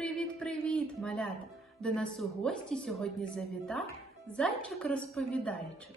Привіт-привіт, малята! До нас у гості сьогодні завітав зайчик-розповідайчик.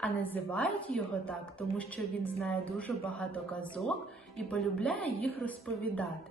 А називають його так, тому що він знає дуже багато казок і полюбляє їх розповідати.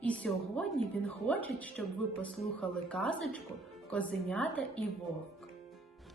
І сьогодні він хоче, щоб ви послухали казочку Козенята і вовк.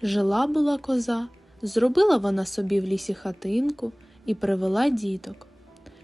Жила була коза, зробила вона собі в лісі хатинку і привела діток.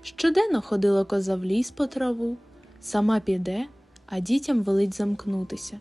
Щоденно ходила коза в ліс по траву, сама піде, а дітям велить замкнутися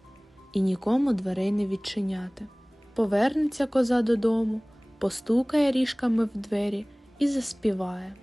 і нікому дверей не відчиняти. Повернеться коза додому, постукає ріжками в двері і заспіває.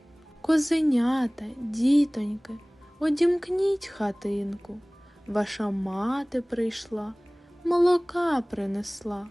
Козенята, дітоньки, одімкніть хатинку. Ваша мати прийшла, молока принесла.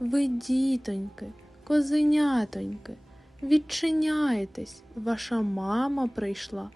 Ви, дітоньки, козенятоньки, відчиняйтесь, ваша мама прийшла,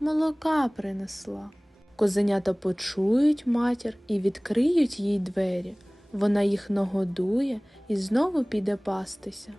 молока принесла. Козенята почують матір і відкриють їй двері. Вона їх нагодує і знову піде пастися.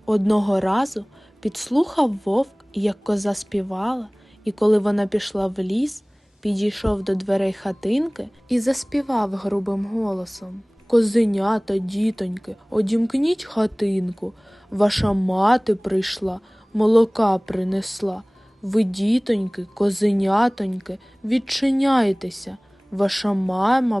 Одного разу підслухав вовк, як коза співала, і коли вона пішла в ліс, підійшов до дверей хатинки і заспівав грубим голосом. Козенята, дітоньки, одімкніть хатинку. Ваша мати прийшла, молока принесла. Ви, дітоньки, козенятоньки, відчиняйтеся. Ваша мама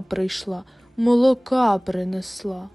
прийшла, молока принесла.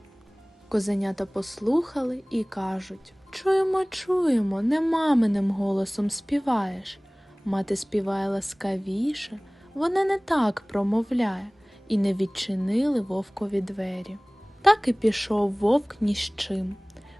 Козенята послухали і кажуть Чуємо, чуємо, не маминим голосом співаєш. Мати співає ласкавіше, вона не так промовляє, і не відчинили вовкові двері. Так і пішов вовк ні з чим.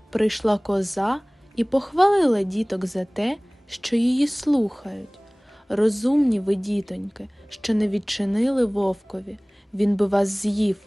Прийшла коза і похвалила діток за те, що її слухають. Розумні ви, дітоньки, що не відчинили вовкові, він би вас з'їв.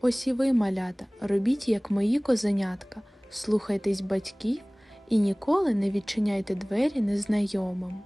Ось і ви, малята, робіть, як мої козенятка, слухайтесь батьків і ніколи не відчиняйте двері незнайомим.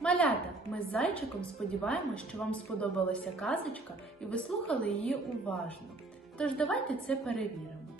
Малята, ми з зайчиком сподіваємось, що вам сподобалася казочка і ви слухали її уважно. Тож давайте це перевіримо.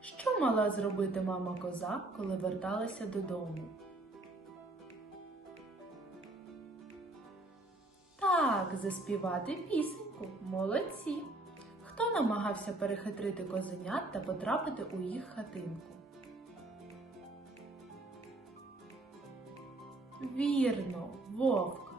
Що мала зробити мама коза, коли верталася додому? Так, заспівати пісеньку. Молодці. Хто намагався перехитрити козенят та потрапити у їх хатинку? Вірно, вовк.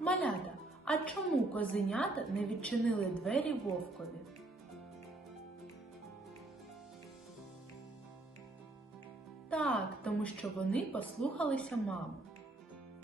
Малята, а чому козенята не відчинили двері вовкові? Так, тому що вони послухалися мами.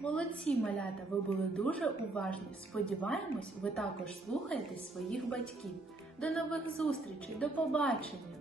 Молодці, малята, ви були дуже уважні. Сподіваємось, ви також слухаєте своїх батьків. До нових зустрічей, до побачення!